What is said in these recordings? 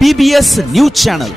PBS news channel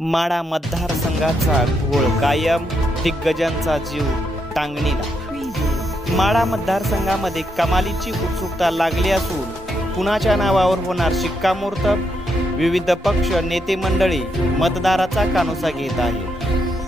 Mada मतदारसंघाचा घोळ कायम दिग्गजांचा जीव टांगणीला. माडा मतदारसंघामध्ये कमालीची उत्सुकता लागली असून कुणाच्या नावावर होणार शिक्कामोर्तब? विविध पक्ष नेते मंडळी मतदाराचा कानोसा घेत आहे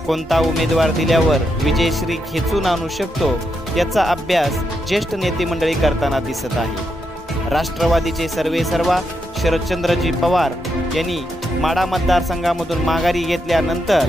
कोणता उमेदवार दिल्यावर विजयश्री खेचून आणू शकतो याचा अभ्यास ज्येष्ठ नेते मंडळी करताना दिसत आहे. राष्ट्रवादीचे सर्वे सर्वा शरदचंद्रजी पवार यांनी माडा मतदारसंघामधून माघारी घेतल्यानंतर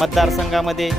मतदारसंघामध्ये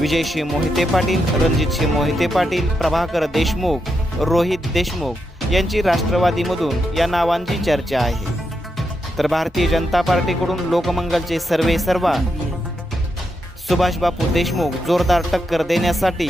विजयश्री मोहिते पाटील रणजितसिंह मोहिते पाटील प्रभाकर देशमुख रोहित देशमुख यांची राष्ट्रवादीमधून या नावांची चर्चा आहे. तर भारतीय जनता पार्टीकडून लोकमंगलचे सर्वे सर्वा सुभाष बापू देशमुख जोरदार टक्कर देण्यासाठी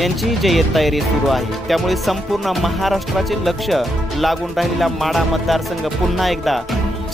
यांची जय्यत तयारी सुरू आहे. त्यामुळे संपूर्ण महाराष्ट्राचे लक्ष लागून राहिलेला माडा मतदारसंघ पुन्हा एकदा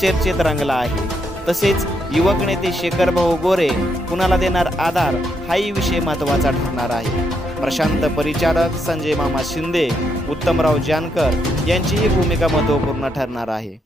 चर्चेत रंगला आहे. तसेच युवक नेते शेखर भाऊ गोरे कुणाला देणार आधार हाही विषय महत्त्वाचा ठरणार आहे. प्रशांत परिचारक संजय मामा शिंदे उत्तमराव जानकर यांचीही भूमिका महत्त्वपूर्ण ठरणार आहे.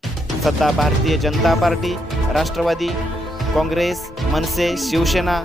सत्ता भारतीय जनता पार्टी राष्ट्रवादी काँग्रेस मनसे शिवसेना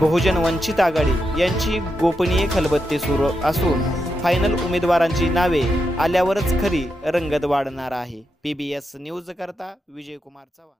बहुजन वंचित आघाडी यांची गोपनीय खलबत्ते सुरू असून फायनल उमेदवारांची नावे आल्यावरच खरी रंगत वाढणार आहे. पीबीएस न्यूज करता विजयकुमार चव्हाण.